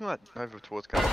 Like over towards guys.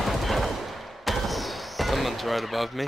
Someone's right above me.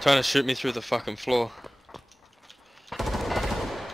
Trying to shoot me through the fucking floor.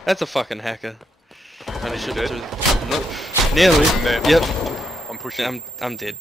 That's a fucking hacker. Trying to shoot me through. Nope. Nearly. Yep. I'm pushing. I'm I'm dead.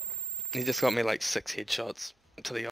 He just got me like six headshots to the